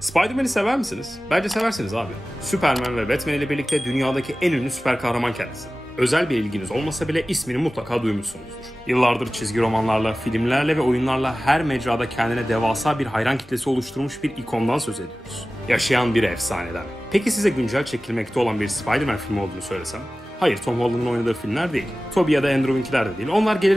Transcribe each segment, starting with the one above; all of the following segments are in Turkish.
Spider-Man'i sever misiniz? Bence seversiniz abi. Superman ve Batman ile birlikte dünyadaki en ünlü süper kahraman kendisi. Özel bir ilginiz olmasa bile ismini mutlaka duymuşsunuzdur. Yıllardır çizgi romanlarla, filmlerle ve oyunlarla her mecrada kendine devasa bir hayran kitlesi oluşturmuş bir ikondan söz ediyoruz. Yaşayan bir efsaneden. Peki size güncel çekilmekte olan bir Spider-Man filmi olduğunu söylesem? Hayır Tom Holland'ın oynadığı filmler değil. Tobey ya da Andrew Winck'ler de değil. Onlar gelir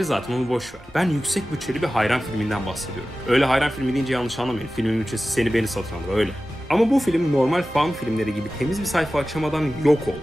zaten onu boş ver. Ben yüksek bütçeli bir hayran filminden bahsediyorum. Öyle hayran filmi deyince yanlış anlamayın. Filmin bütçesi seni beni satın alır öyle. Ama bu film normal fan filmleri gibi temiz bir sayfa açamadan yok oldu.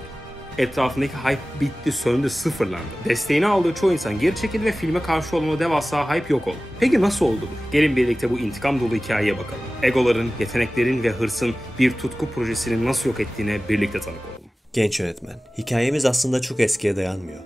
Etrafındaki hype bitti, söndü, sıfırlandı. Desteğini aldığı çoğu insan geri çekildi ve filme karşı olan devasa hype yok oldu. Peki nasıl oldu bu? Gelin birlikte bu intikam dolu hikayeye bakalım. Egoların, yeteneklerin ve hırsın bir tutku projesini nasıl yok ettiğine birlikte tanık olalım. Genç yönetmen. Hikayemiz aslında çok eskiye dayanmıyor.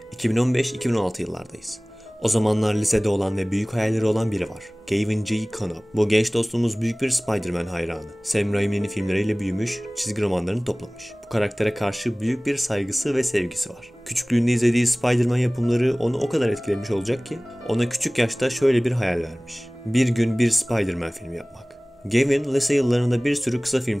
2015-2016 yıllardayız. O zamanlar lisede olan ve büyük hayalleri olan biri var. Gavin G. Conop. Bu genç dostumuz büyük bir Spider-Man hayranı. Sam Raimi'nin filmleriyle büyümüş, çizgi romanlarını toplamış. Bu karaktere karşı büyük bir saygısı ve sevgisi var. Küçüklüğünde izlediği Spider-Man yapımları onu o kadar etkilemiş olacak ki ona küçük yaşta şöyle bir hayal vermiş. Bir gün bir Spider-Man filmi yapmak. Gavin lise yıllarında bir sürü kısa film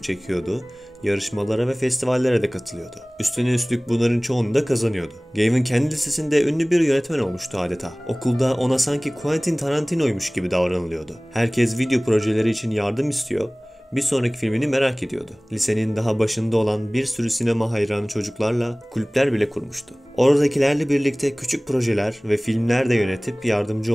çekiyordu, yarışmalara ve festivallere de katılıyordu. Üstüne üstlük bunların çoğunu da kazanıyordu. Gavin kendi lisesinde ünlü bir yönetmen olmuştu adeta. Okulda ona sanki Quentin Tarantino'ymuş gibi davranılıyordu. Herkes video projeleri için yardım istiyor bir sonraki filmini merak ediyordu. Lisenin daha başında olan bir sürü sinema hayranı çocuklarla kulüpler bile kurmuştu. Oradakilerle birlikte küçük projeler ve filmler de yönetip yardımcı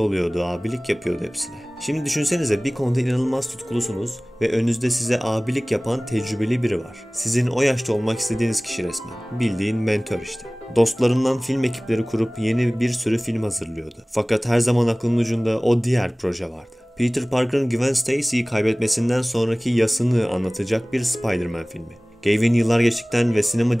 oluyordu, abilik yapıyordu hepsine. Şimdi düşünsenize bir konuda inanılmaz tutkulusunuz ve önünüzde size abilik yapan tecrübeli biri var. Sizin o yaşta olmak istediğiniz kişi resmen. Bildiğin mentor işte. Dostlarından film ekipleri kurup yeni bir sürü film hazırlıyordu. Fakat her zaman aklının ucunda o diğer proje vardı. Peter Parker'ın Gwen Stacy'yi kaybetmesinden sonraki yasını anlatacak bir Spider-Man filmi. Gavin yıllar geçtikten ve sinema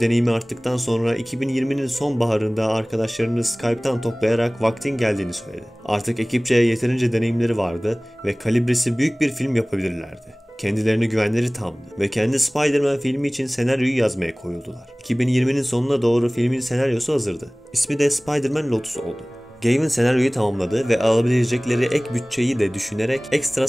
deneyimi arttıktan sonra 2020'nin sonbaharında arkadaşlarını Skype'tan toplayarak vaktin geldiğini söyledi. Artık ekipçe yeterince deneyimleri vardı ve kalibresi büyük bir film yapabilirlerdi. Kendilerine güvenleri tamdı ve kendi Spider-Man filmi için senaryoyu yazmaya koyuldular. 2020'nin sonuna doğru filmin senaryosu hazırdı. İsmi de Spider-Man Lotus oldu. Gavin senaryoyu tamamladı ve alabilecekleri ek bütçeyi de düşünerek ekstra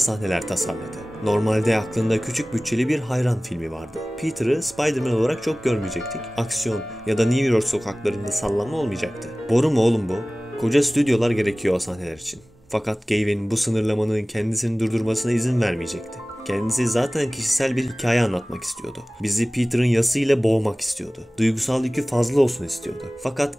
sahneler tasarladı. Normalde aklında küçük bütçeli bir hayran filmi vardı. Peter'ı Spider-Man olarak çok görmeyecektik. Aksiyon ya da New York sokaklarında sallanma olmayacaktı. Boru mu oğlum bu? Koca stüdyolar gerekiyor o sahneler için. Fakat Gavin bu sınırlamanın kendisini durdurmasına izin vermeyecekti. Kendisi zaten kişisel bir hikaye anlatmak istiyordu. Bizi Peter'ın yasıyla boğmak istiyordu. Duygusal yükü fazla olsun istiyordu. Fakat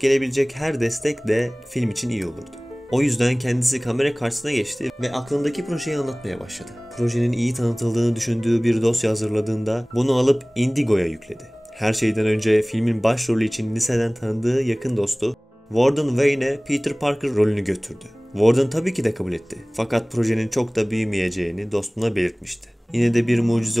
gelebilecek her destek de film için iyi olurdu. O yüzden kendisi kamera karşısına geçti ve aklındaki projeyi anlatmaya başladı. Projenin iyi tanıtıldığını düşündüğü bir dosya hazırladığında bunu alıp Indigo'ya yükledi. Her şeyden önce filmin başrolü için liseden tanıdığı yakın dostu Warden Wayne Peter Parker rolünü götürdü. Warden tabii ki de kabul etti. Fakat projenin çok da büyümeyeceğini dostuna belirtmişti. Yine de bir mucize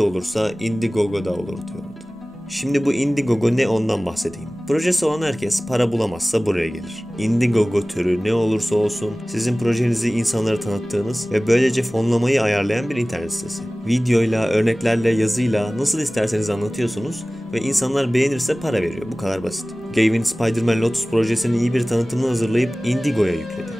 olursa Indiegogo'da olur diyordu. Şimdi bu Indiegogo ne ondan bahsedeyim. Projesi olan herkes para bulamazsa buraya gelir. Indiegogo türü ne olursa olsun sizin projenizi insanlara tanıttığınız ve böylece fonlamayı ayarlayan bir internet sitesi. Videoyla, örneklerle, yazıyla nasıl isterseniz anlatıyorsunuz ve insanlar beğenirse para veriyor. Bu kadar basit. Gavin Spider-Man Lotus projesinin iyi bir tanıtımını hazırlayıp Indigo'ya yükledi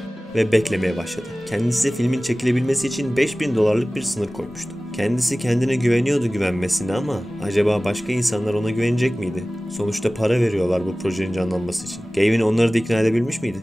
ve beklemeye başladı. Kendisi filmin çekilebilmesi için 5000 dolarlık bir sınır koymuştu. Kendisi kendine güveniyordu güvenmesine ama acaba başka insanlar ona güvenecek miydi? Sonuçta para veriyorlar bu projenin canlanması için. Gavin onları da ikna edebilmiş miydi?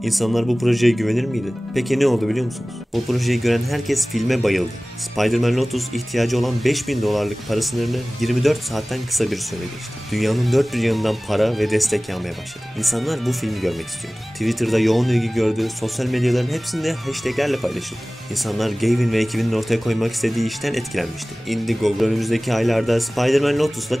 İnsanlar bu projeye güvenir miydi? Peki ne oldu biliyor musunuz? Bu projeyi gören herkes filme bayıldı. Spider-Man Lotus ihtiyacı olan 5000 dolarlık para sınırını 24 saatten kısa bir süre geçti. Dünyanın dört bir yanından para ve destek yağmaya başladı. İnsanlar bu filmi görmek istiyordu. Twitter'da yoğun ilgi gördü, sosyal medyaların hepsinde hashtaglerle paylaşıldı. İnsanlar Gavin ve ekibinin ortaya koymak istediği işten etkilenmişti. Indiegogo önümüzdeki aylarda Spider-Man Lotus'la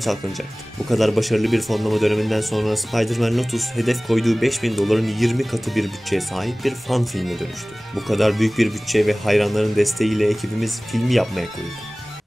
çalkanacaktı. Bu kadar başarılı bir fonlama döneminden sonra Spider-Man Lotus hedef koyduğu 5000 doların 20 katı bir bütçeye sahip bir fan filme dönüştü. Bu kadar büyük bir bütçe ve hayranların desteğiyle ekibimiz filmi yapmaya koyuldu.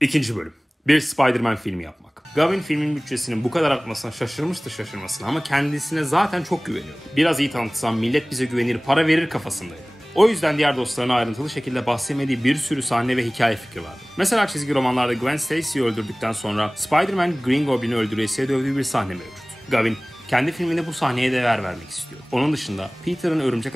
İkinci bölüm. Bir Spider-Man filmi yapmak. Gavin filmin bütçesinin bu kadar artmasına şaşırmıştı şaşırmasına ama kendisine zaten çok güveniyordu. Biraz iyi tanıtsam millet bize güvenir, para verir kafasındaydı. O yüzden diğer dostlarına ayrıntılı şekilde bahsetmediği bir sürü sahne ve hikaye fikri vardı. Mesela çizgi romanlarda Gwen Stacy'yi öldürdükten sonra Spider-Man Green Goblin'i öldüresiye dövdüğü bir sahne mevcut. Gavin kendi filminde bu sahneye değer vermek istiyor. Onun dışında Peter'ın örümcek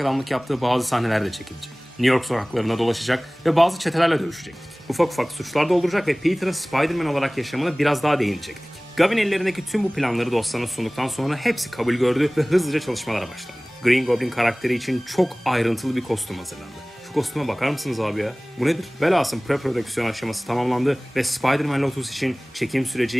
adamlık yaptığı bazı sahneler de çekilecek. New York sokaklarında dolaşacak ve bazı çetelerle dövüşecektik. Ufak ufak suçlar dolduracak ve Peter'ın Spider-Man olarak yaşamına biraz daha değinecektik. Gavin ellerindeki tüm bu planları dostlarına sunduktan sonra hepsi kabul gördü ve hızlıca çalışmalara başlandı. Green Goblin karakteri için çok ayrıntılı bir kostüm hazırlandı. Şu kostüme bakar mısınız abi ya? Bu nedir? Velhasıl pre-prodüksiyon aşaması tamamlandı ve Spider-Man Lotus için çekim süreci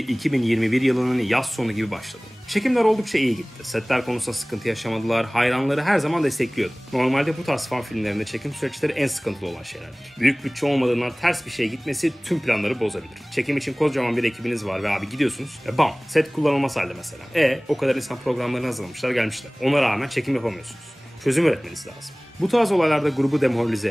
2021 yılının yaz sonu gibi başladı. Çekimler oldukça iyi gitti. Setler konusunda sıkıntı yaşamadılar. Hayranları her zaman destekliyordu. Normalde bu tarz fan filmlerinde çekim süreçleri en sıkıntılı olan şeylerdir. Büyük bütçe olmadığından ters bir şey gitmesi tüm planları bozabilir. Çekim için kocaman bir ekibiniz var ve abi gidiyorsunuz. E bam set kullanılmaz halde mesela. E o kadar insan programlarını hazırlamışlar gelmişler. Ona rağmen çekim yapamıyorsunuz. Çözüm üretmeniz lazım. Bu tarz olaylarda grubu demoralize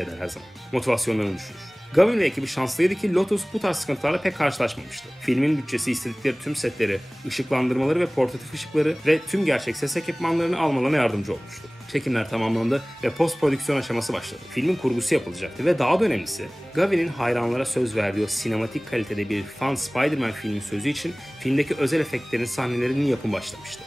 eder her zaman. Motivasyonlarını düşürür. Gavin ve ekibi şanslıydı ki Lotus bu tarz sıkıntılarla pek karşılaşmamıştı. Filmin bütçesi istedikleri tüm setleri, ışıklandırmaları ve portatif ışıkları ve tüm gerçek ses ekipmanlarını almalarına yardımcı olmuştu. Çekimler tamamlandı ve post prodüksiyon aşaması başladı. Filmin kurgusu yapılacaktı ve daha da önemlisi Gavin'in hayranlara söz verdiği o sinematik kalitede bir fan Spider-Man filmi sözü için filmdeki özel efektlerin sahnelerinin yapım başlamıştı.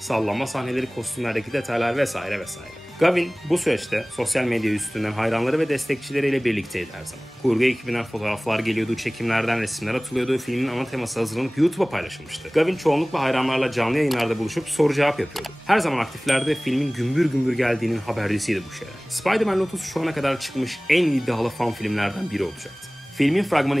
Sallanma sahneleri, kostümlerdeki detaylar vesaire vesaire. Gavin bu süreçte sosyal medya üstünden hayranları ve destekçileriyle birlikteydi her zaman. Kurgu ekibinden fotoğraflar geliyordu, çekimlerden resimler atılıyordu, filmin ana teması hazırlanıp YouTube'a paylaşılmıştı. Gavin çoğunlukla hayranlarla canlı yayınlarda buluşup soru cevap yapıyordu. Her zaman aktiflerde filmin gümbür gümbür geldiğinin habercisiydi bu şeyler. Spider-Man Lotus şu ana kadar çıkmış en iddialı fan filmlerden biri olacaktı. Filmin fragmanı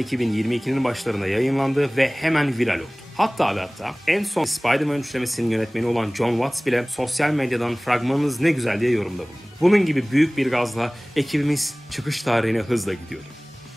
2022'nin başlarında yayınlandı ve hemen viral oldu. Hatta ve hatta en son Spider-Man üçlemesinin yönetmeni olan John Watts bile sosyal medyadan fragmanınız ne güzel diye yorumda bulundu. Bunun gibi büyük bir gazla ekibimiz çıkış tarihine hızla gidiyordu.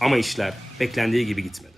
Ama işler beklendiği gibi gitmedi.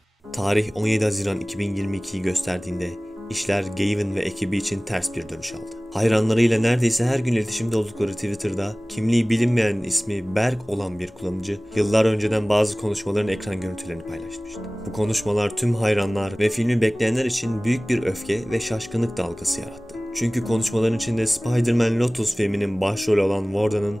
Tarih 17 Haziran 2022'yi gösterdiğinde işler Gavin ve ekibi için ters bir dönüş aldı. Hayranlarıyla neredeyse her gün iletişimde oldukları Twitter'da kimliği bilinmeyen ismi Berg olan bir kullanıcı yıllar önceden bazı konuşmaların ekran görüntülerini paylaşmıştı. Bu konuşmalar tüm hayranlar ve filmi bekleyenler için büyük bir öfke ve şaşkınlık dalgası yarattı. Çünkü konuşmaların içinde Spider-Man Lotus filminin başrolü olan Warden'ın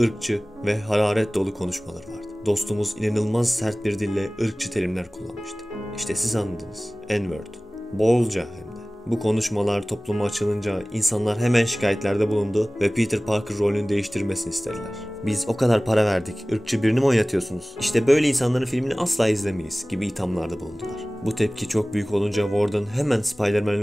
ırkçı ve hararet dolu konuşmaları vardı. Dostumuz inanılmaz sert bir dille ırkçı terimler kullanmıştı. İşte siz anladınız. N-word. Bolca hem. Bu konuşmalar topluma açılınca insanlar hemen şikayetlerde bulundu ve Peter Parker rolünü değiştirmesini istediler. Biz o kadar para verdik, ırkçı birini mi oynatıyorsunuz? İşte böyle insanların filmini asla izlemeyiz gibi ithamlarda bulundular. Bu tepki çok büyük olunca Warden hemen Spider-Man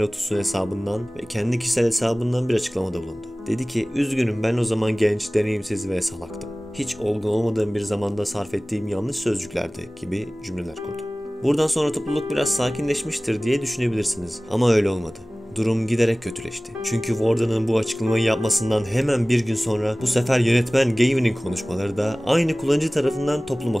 Lotus'un hesabından ve kendi kişisel hesabından bir açıklamada bulundu. Dedi ki üzgünüm ben o zaman genç, deneyimsiz ve salaktım. Hiç olgun olmadığım bir zamanda sarf ettiğim yanlış sözcüklerdi gibi cümleler kurdu. Buradan sonra topluluk biraz sakinleşmiştir diye düşünebilirsiniz ama öyle olmadı. Durum giderek kötüleşti. Çünkü Warden'ın bu açıklamayı yapmasından hemen bir gün sonra bu sefer yönetmen Gavin'in konuşmaları da aynı kullanıcı tarafından topluma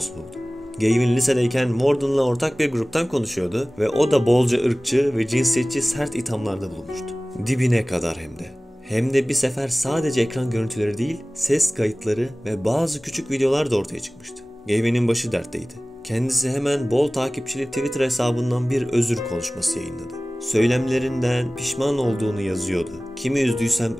sunuldu. Gavin lisedeyken Warden'la ortak bir gruptan konuşuyordu ve o da bolca ırkçı ve cinsiyetçi sert ithamlarda bulunmuştu. Dibine kadar hem de. Hem de bir sefer sadece ekran görüntüleri değil, ses kayıtları ve bazı küçük videolar da ortaya çıkmıştı. Gavin'in başı dertteydi. Kendisi hemen bol takipçili Twitter hesabından bir özür konuşması yayınladı. Söylemlerinden pişman olduğunu yazıyordu. Kimi üzdüysem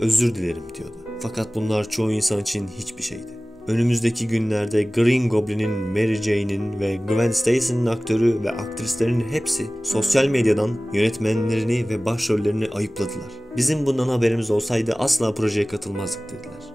özür dilerim diyordu. Fakat bunlar çoğu insan için hiçbir şeydi. Önümüzdeki günlerde Green Goblin'in, Mary Jane'in ve Gwen Stacy'nin aktörü ve aktrislerinin hepsi sosyal medyadan yönetmenlerini ve başrollerini ayıpladılar. Bizim bundan haberimiz olsaydı asla projeye katılmazdık dediler.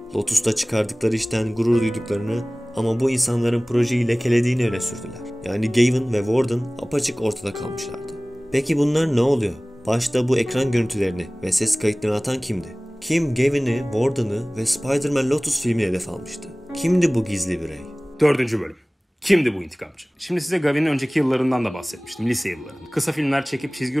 Lotus'ta çıkardıkları işten gurur duyduklarını ama bu insanların projeyi lekelediğini öne sürdüler. Yani Gavin ve Warden apaçık ortada kalmışlardı. Peki bunlar ne oluyor? Başta bu ekran görüntülerini ve ses kayıtlarını atan kimdi? Kim Gavin'i, Warden'ı ve Spider-Man Lotus filmini hedef almıştı? Kimdi bu gizli birey? Dördüncü bölüm. Kimdi bu intikamcı? Şimdi size Gavin'in önceki yıllarından da bahsetmiştim. Lise yıllarında. Kısa filmler çekip çizgi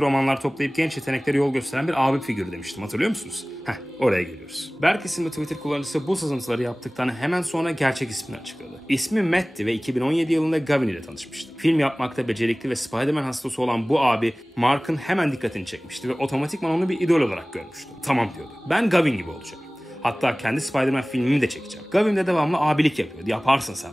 romanlar toplayıp genç yetenekleri yol gösteren bir abi figürü demiştim. Hatırlıyor musunuz? Heh, oraya geliyoruz. Berk isimli Twitter kullanıcısı bu sızıntıları yaptıktan hemen sonra gerçek ismini açıkladı. İsmi Matt'ti ve 2017 yılında Gavin ile tanışmıştı. Film yapmakta becerikli ve Spider-Man hastası olan bu abi Mark'ın hemen dikkatini çekmişti ve otomatikman onu bir idol olarak görmüştü. Tamam diyordu. Ben Gavin gibi olacağım. Hatta kendi Spider-Man filmimi de çekeceğim. Gavin de devamlı abilik yapıyordu. Yaparsın sen,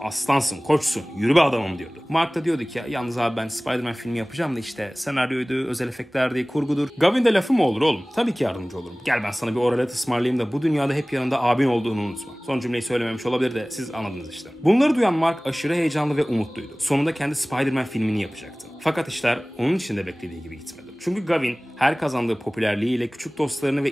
aslansın, koçsun, yürü be adamım diyordu. Mark da diyordu ki ya yalnız abi ben Spider-Man filmi yapacağım da işte senaryoydu, özel efektlerdi, kurgudur. Gavin de lafı mı olur oğlum? Tabii ki yardımcı olurum. Gel ben sana bir oralet ısmarlayayım da bu dünyada hep yanında abin olduğunu unutma. Son cümleyi söylememiş olabilir de siz anladınız işte. Bunları duyan Mark aşırı heyecanlı ve umutluydu. Sonunda kendi Spider-Man filmini yapacaktı. Fakat işler onun için de beklediği gibi gitmedi. Çünkü Gavin her kazandığı popülerliğiyle küçük dostlarını ve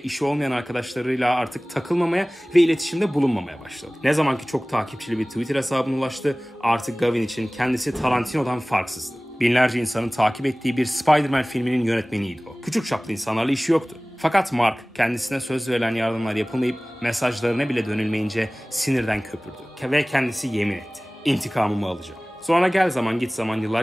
işi olmayan arkadaşlarıyla artık takılmamaya ve iletişimde bulunmamaya başladı. Ne zaman ki çok takipçili bir Twitter hesabına ulaştı artık Gavin için kendisi Tarantino'dan farksızdı. Binlerce insanın takip ettiği bir Spider-Man filminin yönetmeniydi o. Küçük çaplı insanlarla işi yoktu. Fakat Mark kendisine söz verilen yardımlar yapılmayıp mesajlarına bile dönülmeyince sinirden köpürdü. Ve kendisi yemin etti. İntikamımı alacağım. Sonra gel zaman git zaman yıllar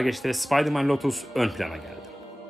geçti ve Spider-Man Lotus ön plana geldi.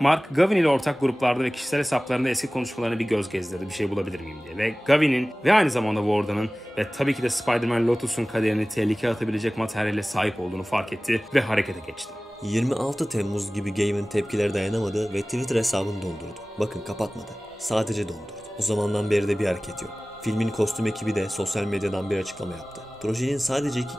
Mark, Gavin ile ortak gruplarda ve kişisel hesaplarında eski konuşmalarını bir göz gezdirdi bir şey bulabilir miyim diye. Ve Gavin'in ve aynı zamanda Warden'ın ve tabii ki de Spider-Man Lotus'un kaderini tehlikeye atabilecek materyale sahip olduğunu fark etti ve harekete geçti. 26 Temmuz gibi Gavin tepkileri dayanamadı ve Twitter hesabını dondurdu. Bakın kapatmadı. Sadece dondurdu. O zamandan beri de bir hareket yok. Filmin kostüm ekibi de sosyal medyadan bir açıklama yaptı. Projenin sadece iki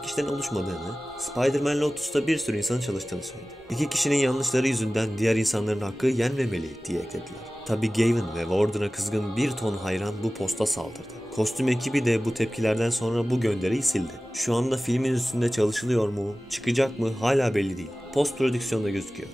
kişiden oluşmadığını, Spider-Man Lotus'ta bir sürü insanın çalıştığını söyledi. İki kişinin yanlışları yüzünden diğer insanların hakkı yenmemeli diye eklediler. Tabi Gavin ve Warden'a kızgın bir ton hayran bu posta saldırdı. Kostüm ekibi de bu tepkilerden sonra bu gönderiyi sildi. Şu anda filmin üstünde çalışılıyor mu, çıkacak mı hala belli değil. Post prodüksiyonda gözüküyor.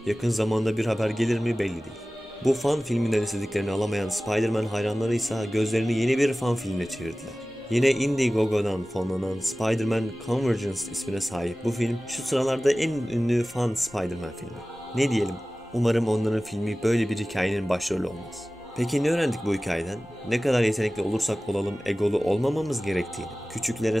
Yakın zamanda bir haber gelir mi belli değil. Bu fan filminden istediklerini alamayan Spider-Man hayranları ise gözlerini yeni bir fan filmine çevirdiler. Yine Indiegogo'dan fonlanan Spider-Man Convergence ismine sahip bu film şu sıralarda en ünlü fan Spider-Man filmi. Ne diyelim? Umarım onların filmi böyle bir hikayenin başrolü olmaz. Peki ne öğrendik bu hikayeden? Ne kadar yetenekli olursak olalım egolu olmamamız gerektiğini, küçüklere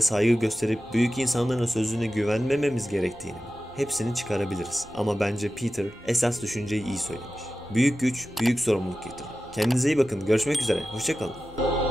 saygı gösterip büyük insanların sözüne güvenmememiz gerektiğini? Hepsini çıkarabiliriz ama bence Peter esas düşünceyi iyi söylemiş. Büyük güç büyük sorumluluk getirir. Kendinize iyi bakın. Görüşmek üzere. Hoşçakalın.